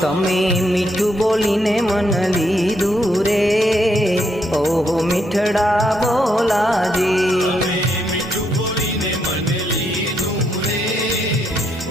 તમે મીઠું બોલીને મન લીધું રે ઓહો મીઠડા બોલાજી મીઠું બોલીને મને લીધું રે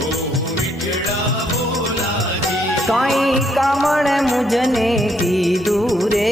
ઓ મીઠડા બોલાજી કાંઈ કામણે મુજને કીધું રે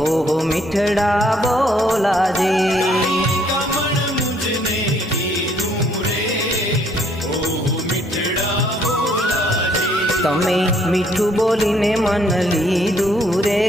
ઓહો મીઠડા બોલાજી તમે મીઠું બોલીને મન લીધું રે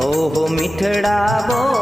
ઓહો મીઠડા બોલાજી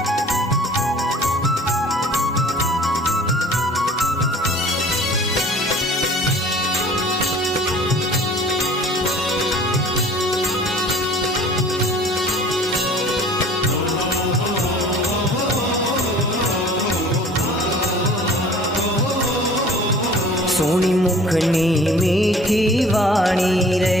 सोनी मुखनी मीठी वाणी रे।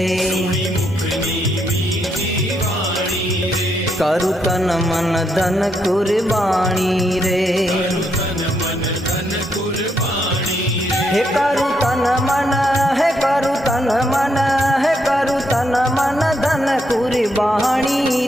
करु तन मन धन कुर्बाणी रे। हे करु तन मन, हे करु तन मन, हे करु तन मन धन कुर्बाणी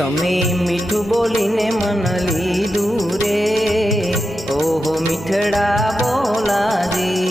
તમે મીઠું બોલીને મન લીધું રે. ઓહો મીઠડા બોલાજી.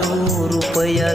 करू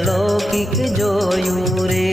लौकिक जोयू रे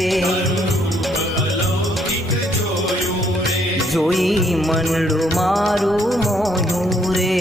जोई मनडू मारू मोयूरे।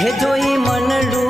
हे जोई मंडू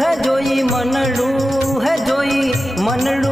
है जोई मंडू है जोई मंडू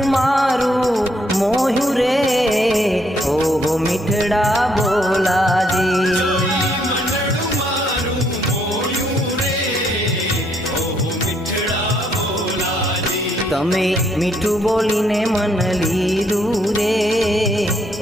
તમે મીઠું બોલીને મન લીધું રે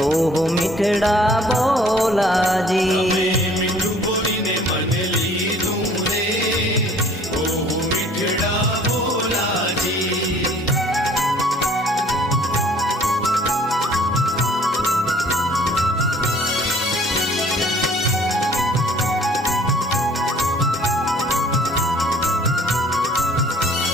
ઓહો મીઠડા બોલાજી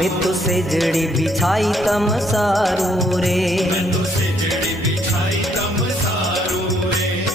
मित से जड़ी बिछाई तम सारू रे।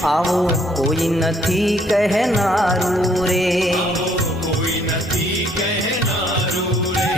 आवो कोई नथी कहनारू रे।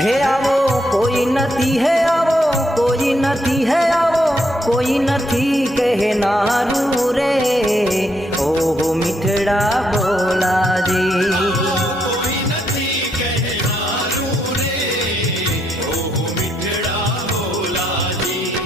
हे आवो कोई नथी, है आवो कोई नथी, है आवो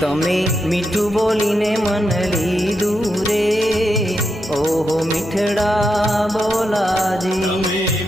તમે મીઠું બોલીને મન લીધું રે ઓહો મીઠડા બોલાજી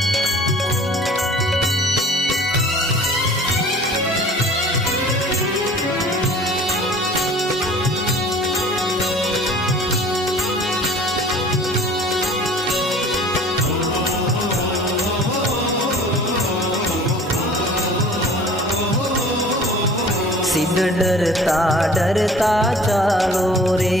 सिद्ध डरता डरता चालो रे।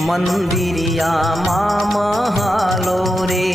मंदिरिया मामा हालो रे।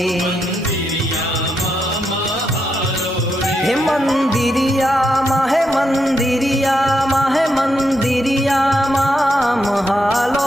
हे मंदिरिया मा, हे मंदिरिया मा, हे मंदिरिया मामा हालो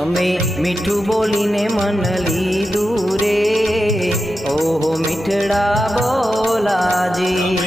તમે મીઠું બોલીને મન લીધું રે. ઓહો મીઠડા બોલાજી.